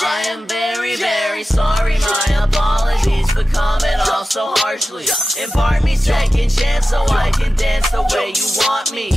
I am very, very sorry. My apologies for coming off so harshly. Impart me second chance so I can dance the way you want me.